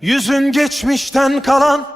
Yüzün geçmişten kalan,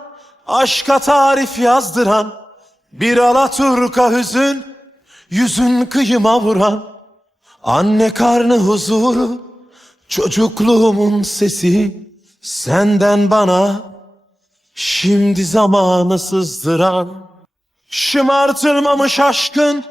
aşka tarif yazdıran, bir alaturka hüzün, yüzün kıyıma vuran, anne karnı huzuru, çocukluğumun sesi, senden bana, şimdi zamanı sızdıran, şımartılmamış aşkın,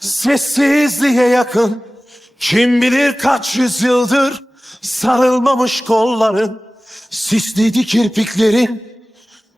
sessizliğe yakın, kim bilir kaç yüzyıldır sarılmamış kolların, sisliydi kirpiklerin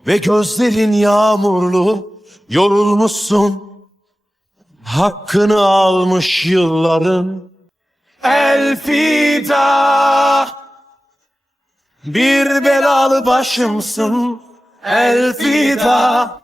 ve gözlerin yağmurlu, yorulmuşsun, hakkını almış yılların. Elfida, bir belalı başımsın, elfida.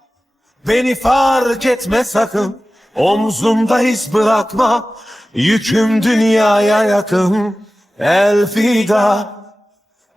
Beni fark etme sakın, omzumda iz bırakma, yüküm dünyaya yakın. Elfida,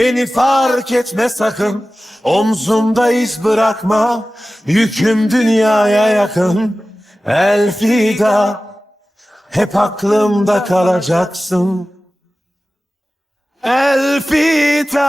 Beni fark etme sakın. Omzumda iz bırakma. Yüküm dünyaya yakın. Elfida Hep aklımda kalacaksın. Elfida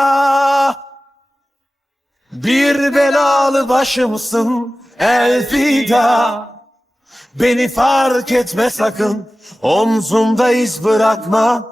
Bir belalı başımsın. Elfida Beni fark etme sakın. Omzumda iz bırakma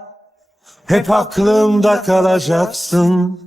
Hep aklımda kalacaksın